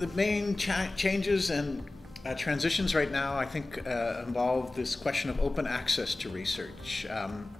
the main cha changes and uh, transitions right now, I think, uh, involve this question of open access to research. Um,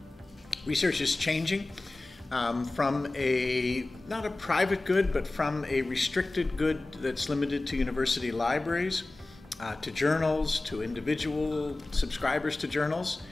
research is changing um, from a, not a private good, but from a restricted good that's limited to university libraries, uh, to journals, to individual subscribers to journals.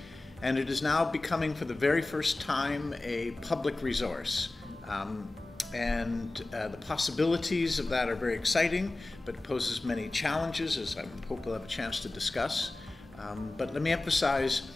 And it is now becoming, for the very first time, a public resource. Um, and uh, the possibilities of that are very exciting, but poses many challenges, as I hope we'll have a chance to discuss. Um, but let me emphasize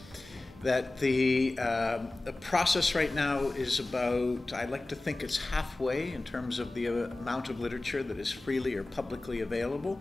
that the, uh, the process right now is about, I like to think it's halfway in terms of the amount of literature that is freely or publicly available.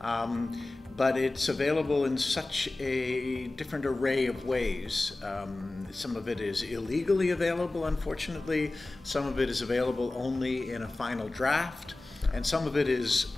Um, but it's available in such a different array of ways. Um, some of it is illegally available, unfortunately. Some of it is available only in a final draft. And some of it is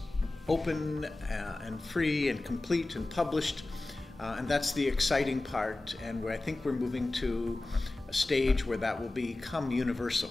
open uh, and free and complete and published uh, and that's the exciting part, and where I think we're moving to a stage where that will become universal.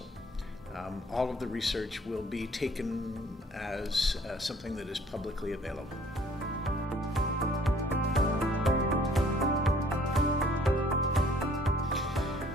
Um, all of the research will be taken as uh, something that is publicly available.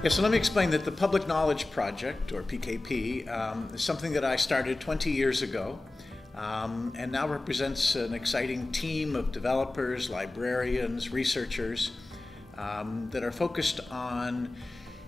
Yeah, so let me explain that the Public Knowledge Project, or PKP, um, is something that I started 20 years ago um, and now represents an exciting team of developers, librarians, researchers um, that are focused on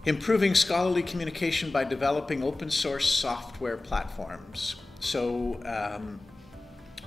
improving scholarly communication by developing open source software platforms. So um,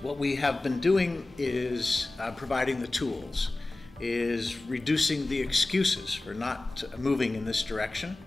what we have been doing is uh, providing the tools, is reducing the excuses for not moving in this direction,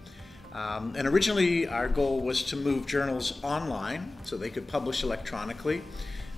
um, and originally, our goal was to move journals online so they could publish electronically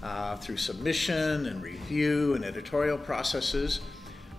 uh, through submission and review and editorial processes.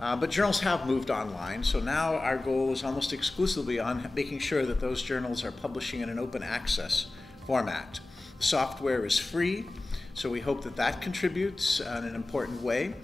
Uh, but journals have moved online, so now our goal is almost exclusively on making sure that those journals are publishing in an open access format. The software is free, so we hope that that contributes in an important way.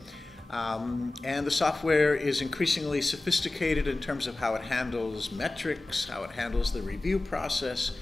Um, and the software is increasingly sophisticated in terms of how it handles metrics, how it handles the review process,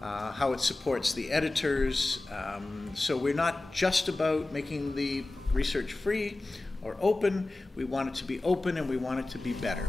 uh, how it supports the editors. Um, so we're not just about making the research free or open. We want it to be open and we want it to be better.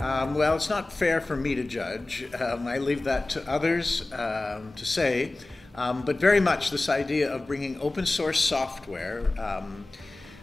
Um, well, it's not fair for me to judge. Um, I leave that to others um, to say. Um, but very much this idea of bringing open source software, um,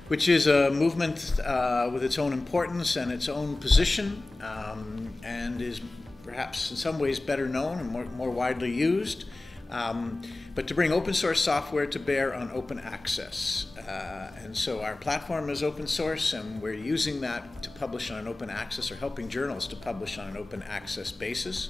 which is a movement uh, with its own importance and its own position, um, and is perhaps in some ways better known and more, more widely used. Um, but to bring open source software to bear on open access. Uh, and so our platform is open source, and we're using that to publish on an open access or helping journals to publish on an open access basis.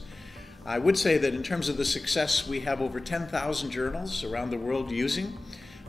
I would say that in terms of the success, we have over 10,000 journals around the world using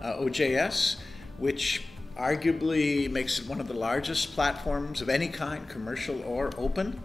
uh, OJS, which arguably makes it one of the largest platforms of any kind, commercial or open.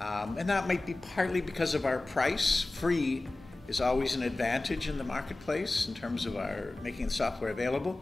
Um, and that might be partly because of our price. Free is always an advantage in the marketplace in terms of our making the software available.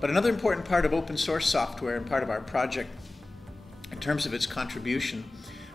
But another important part of open source software and part of our project in terms of its contribution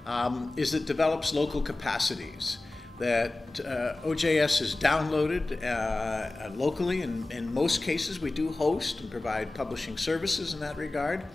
um, is it develops local capacities that uh, OJS is downloaded uh, locally. In, in most cases, we do host and provide publishing services in that regard.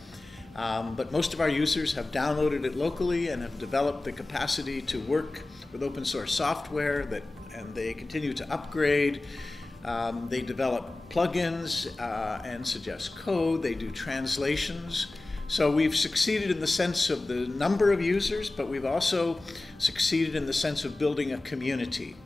Um, but most of our users have downloaded it locally and have developed the capacity to work with open source software that, and they continue to upgrade. Um, they develop plugins uh, and suggest code. They do translations. So we've succeeded in the sense of the number of users, but we've also succeeded in the sense of building a community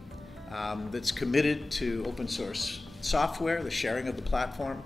um, that's committed to open source software, the sharing of the platform,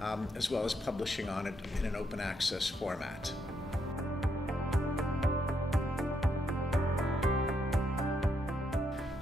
um, as well as publishing on it in an open access format.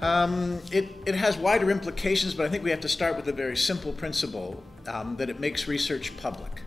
Um, it, it has wider implications, but I think we have to start with a very simple principle um, that it makes research public.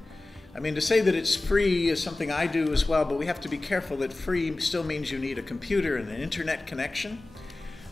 I mean, to say that it's free is something I do as well, but we have to be careful that free still means you need a computer and an internet connection.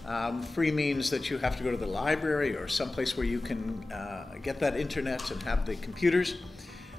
Um, free means that you have to go to the library or someplace where you can uh, get that internet and have the computers.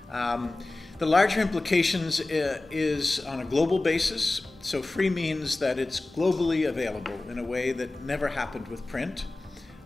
Um, the larger implications uh, is on a global basis. So free means that it's globally available in a way that never happened with print.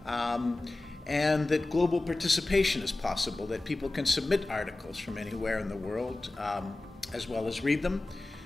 Um, and that global participation is possible, that people can submit articles from anywhere in the world um, as well as read them.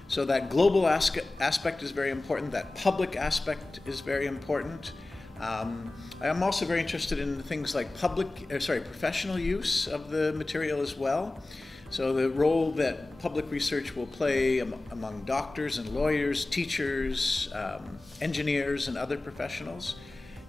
So that global aspect is very important, that public aspect is very important. Um, I'm also very interested in things like public, uh, sorry, professional use of the material as well. So the role that public research will play am among doctors and lawyers, teachers, um, engineers, and other professionals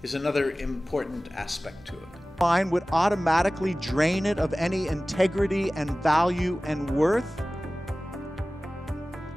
is another important aspect to it. Fine would automatically drain it of any integrity and value and worth.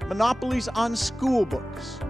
Monopolies on school books,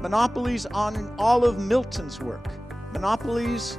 monopolies on all of Milton's work, monopolies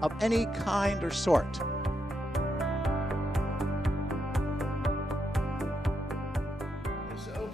of any kind or sort.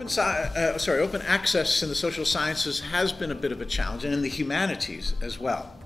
Open, uh, sorry, open access in the social sciences has been a bit of a challenge, and in the humanities as well.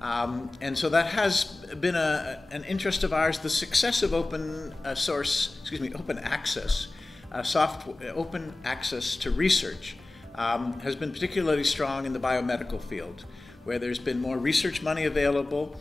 Um, and so that has been a, an interest of ours. The success of open uh, source, excuse me, open access, uh, soft, open access to research um, has been particularly strong in the biomedical field, where there's been more research money available.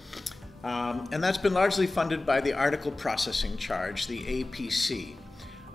Um, and that's been largely funded by the article processing charge, the APC.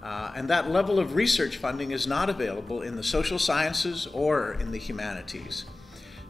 Uh, and that level of research funding is not available in the social sciences or in the humanities.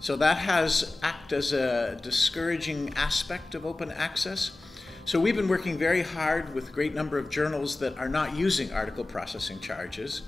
So that has act as a discouraging aspect of open access. So we've been working very hard with a great number of journals that are not using article processing charges.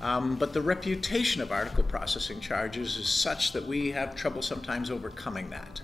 Um, but the reputation of article processing charges is such that we have trouble sometimes overcoming that.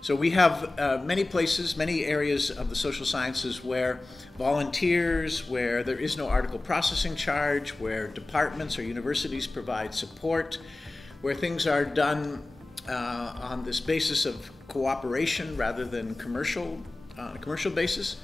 So we have uh, many places, many areas of the social sciences where volunteers, where there is no article processing charge, where departments or universities provide support, where things are done uh, on this basis of cooperation rather than commercial, on a commercial basis.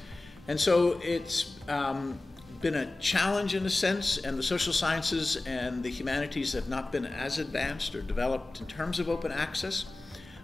And so it's um, been a challenge in a sense, and the social sciences and the humanities have not been as advanced or developed in terms of open access,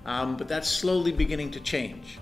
um, but that's slowly beginning to change.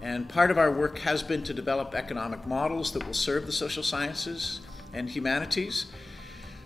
And part of our work has been to develop economic models that will serve the social sciences and humanities.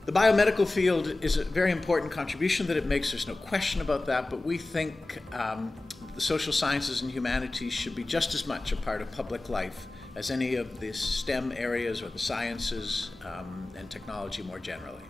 The biomedical field is a very important contribution that it makes, there's no question about that, but we think um, the social sciences and humanities should be just as much a part of public life as any of the STEM areas or the sciences um, and technology more generally.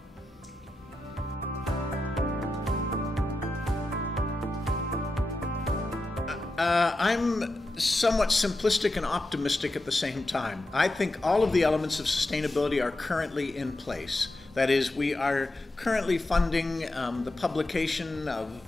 Uh, I'm somewhat simplistic and optimistic at the same time. I think all of the elements of sustainability are currently in place. That is, we are currently funding um, the publication of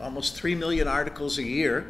almost 3 million articles a year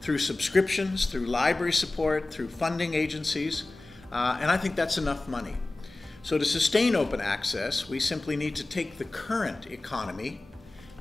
through subscriptions, through library support, through funding agencies, uh, and I think that's enough money. So to sustain open access, we simply need to take the current economy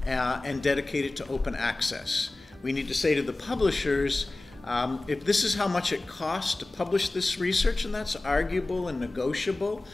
uh, and dedicate it to open access. We need to say to the publishers, um, if this is how much it costs to publish this research, and that's arguable and negotiable,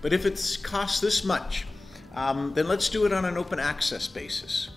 but if it costs this much, um, then let's do it on an open access basis.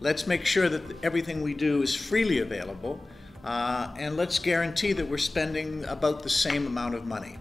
Let's make sure that everything we do is freely available, uh, and let's guarantee that we're spending about the same amount of money.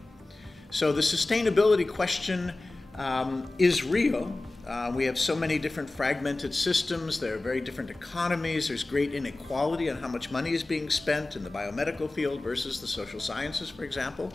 So the sustainability question um, is real. Uh, we have so many different fragmented systems. There are very different economies. There's great inequality on how much money is being spent in the biomedical field versus the social sciences, for example.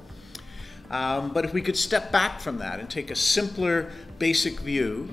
Um, but if we could step back from that and take a simpler, basic view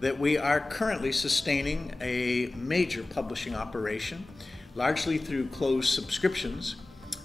that we are currently sustaining a major publishing operation, largely through closed subscriptions,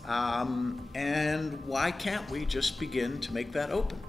um, and why can't we just begin to make that open?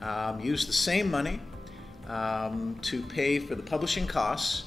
Um, use the same money um, to pay for the publishing costs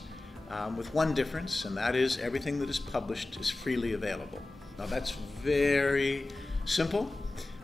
um, with one difference, and that is everything that is published is freely available. Now that's very simple.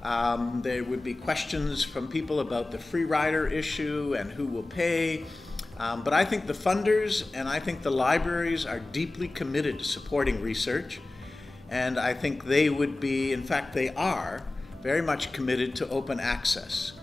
Um, there would be questions from people about the free rider issue and who will pay. Um, but I think the funders and I think the libraries are deeply committed to supporting research. And I think they would be, in fact, they are very much committed to open access.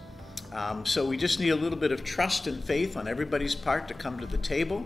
Um, so we just need a little bit of trust and faith on everybody's part to come to the table.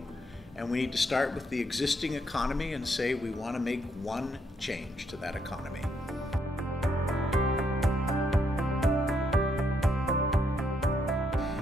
And we need to start with the existing economy and say we want to make one change to that economy.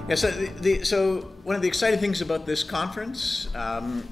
Yeah, so, the, so one of the exciting things about this conference um,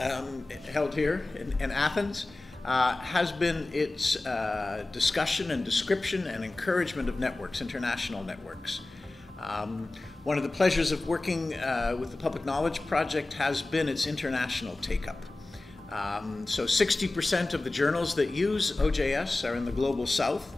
um, held here in, in Athens uh, has been its uh, discussion and description and encouragement of networks, international networks. Um, one of the pleasures of working uh, with the Public Knowledge Project has been its international take-up. Um, so 60% of the journals that use OJS are in the Global South,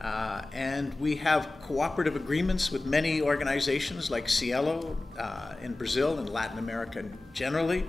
uh, and we have cooperative agreements with many organizations like SciELO uh, in Brazil and Latin America generally.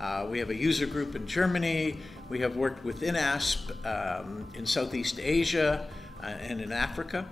Uh, we have a user group in Germany. We have worked with INASP um, in Southeast Asia uh, and in Africa.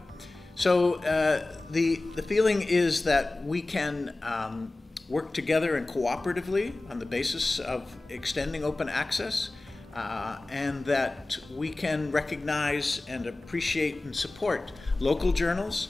So uh, the, the feeling is that we can um, work together and cooperatively on the basis of extending open access uh, and that we can recognize and appreciate and support local journals,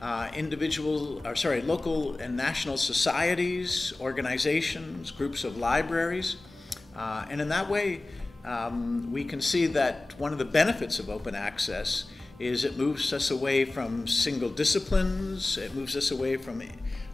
uh, individual, or sorry, local and national societies, organizations, groups of libraries, uh, and in that way, um, we can see that one of the benefits of open access is it moves us away from single disciplines, it moves us away from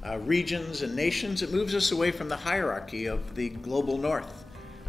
uh, regions and nations, it moves us away from the hierarchy of the global north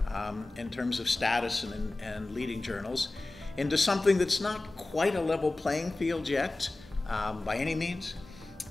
um, in terms of status and, and, leading journals into something that's not quite a level playing field yet um, by any means,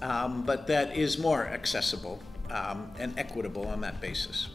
um, but that is more accessible um, and equitable on that basis.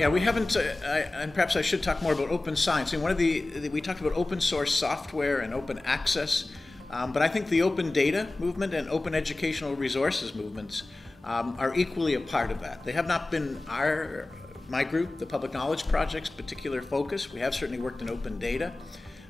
Yeah, we haven't, uh, I, and perhaps I should talk more about open science. And one of the, the, we talked about open source software and open access, um, but I think the open data movement and open educational resources movements um, are equally a part of that. They have not been our, my group, the Public Knowledge Project's particular focus. We have certainly worked in open data,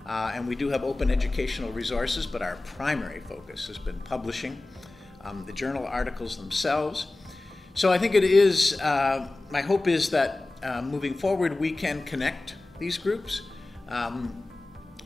uh, and we do have open educational resources, but our primary focus has been publishing, um, the journal articles themselves. So I think it is, uh, my hope is that uh, moving forward, we can connect these groups. Um,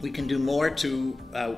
we can do more to uh,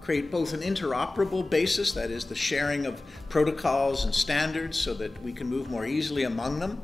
create both an interoperable basis, that is the sharing of protocols and standards so that we can move more easily among them.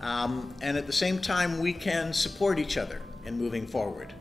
Um, and at the same time, we can support each other in moving forward.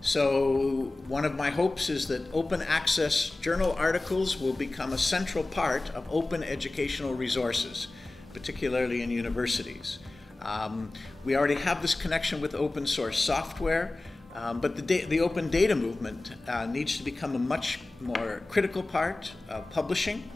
So one of my hopes is that open access journal articles will become a central part of open educational resources, particularly in universities. Um, we already have this connection with open source software, um, but the, the, open data movement uh, needs to become a much more critical part of publishing,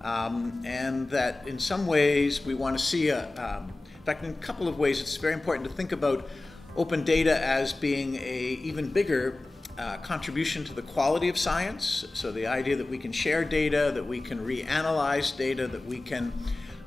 um, and that in some ways we want to see a, um, in fact, in a couple of ways, it's very important to think about open data as being a even bigger uh, contribution to the quality of science. So the idea that we can share data, that we can reanalyze data, that we can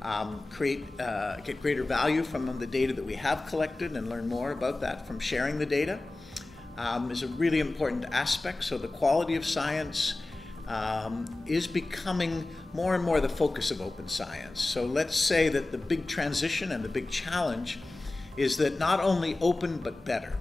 um, create, uh, get greater value from the data that we have collected and learn more about that from sharing the data um, is a really important aspect. So the quality of science um, is becoming more and more the focus of open science. So let's say that the big transition and the big challenge is that not only open but better,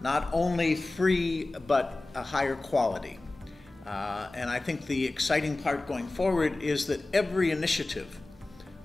not only free but a higher quality. Uh, and I think the exciting part going forward is that every initiative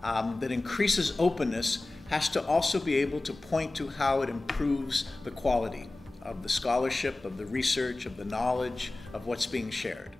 um, that increases openness has to also be able to point to how it improves the quality of the scholarship, of the research, of the knowledge, of what's being shared.